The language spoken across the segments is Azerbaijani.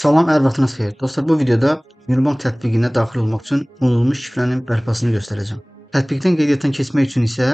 Salam, hər vaxtınız xeyir. Dostlar, bu videoda Unibank tətbiqinə daxil olmaq üçün unudulmuş şifrənin bərpasını göstərəcəm. Tətbiqdən qeydiyyatdan keçmək üçün isə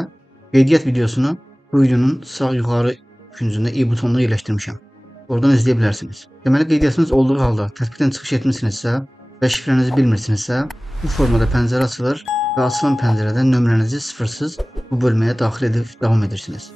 qeydiyyat videosunu bu videonun sağ yuxarı küncündə i butonuna yerləşdirmişəm. Oradan izləyə bilərsiniz. Deməli, qeydiyyatınız olduğu halda tətbiqdən çıxış etmisinizsə və şifrənizi bilmirsinizsə, bu formada pəncərə açılır və açılan pəncərədən nömrənizi sıfırsız bu bölməyə daxil edib davam edirsiniz.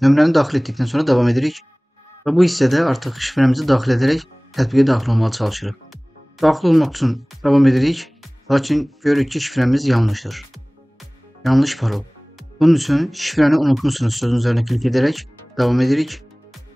Nömrəni daxil etdikdən sonra davam edirik və bu hissədə artıq şifrəmizi daxil edərək tətbiqə daxil olmağa çalışırıq. Daxil olmaq üçün davam edirik, lakin görürük ki, şifrəmiz yanlışdır. Yanlış parol. Bunun üçün şifrəni unutmusunuz sözün üzərinə klik edərək davam edirik.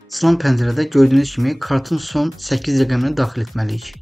Sılan pəncərədə gördüyünüz kimi kartın son 8 rəqəmini daxil etməliyik.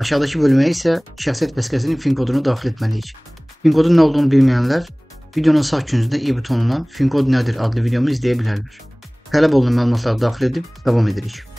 Aşağıdakı bölməyə isə şəxsiyyət vəsiqəsinin fin kodunu daxil etməliyik. Fin kodun nə olduğunu bilməyənlər videonun sağ küncündə i butonundan fin kod nədir adlı videomu izləyə bilərlər. Tələb olunan məlumatları daxil edib davam edirik.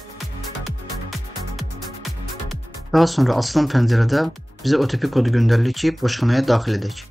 Daha sonra açılan pəncərədə bizə OTP kodu göndərilir ki, boşxanaya daxil edək.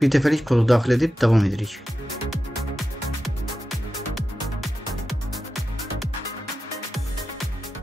Bir dəfəlik kodu daxil edib davam edirik.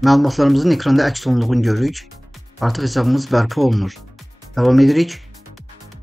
Məlumatlarımızın ekranda əks olunduğunu görürük. Artıq hesabımız bərpa olunur. Davam edirik.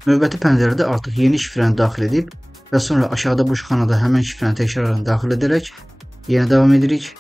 Növbəti pəncərədə artıq yeni şifrəni daxil edib və sonra aşağıda boşxanada həmin şifrəni təkrarən daxil edərək yenə davam edirik.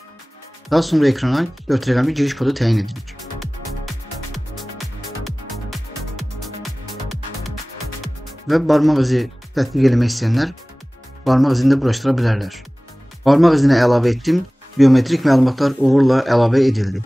Daha sonra ekrana 4 rəqəmli giriş kodu təyin edirik. Və barmaq izi tətbiq etmək istəyənlər barmaq izini də buraşdıra bilərlər. Barmaq izinə əlavə etdim. Biometrik məlumatlar uğurla əlavə edildi.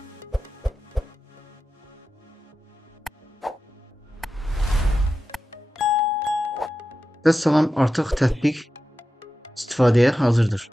Və salam artıq tətbiq istifadəyə hazırdır.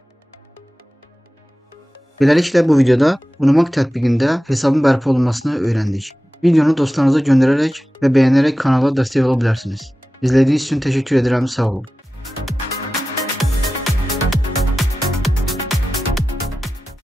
Beləliklə bu videoda Unibank tətbiqində hesabın bərpa olunmasını öyrəndik. Videonu dostlarınıza göndərərək və bəyənərək kanala dəstək ola bilərsiniz. izlediği için teşekkür ederim. Sağ olun.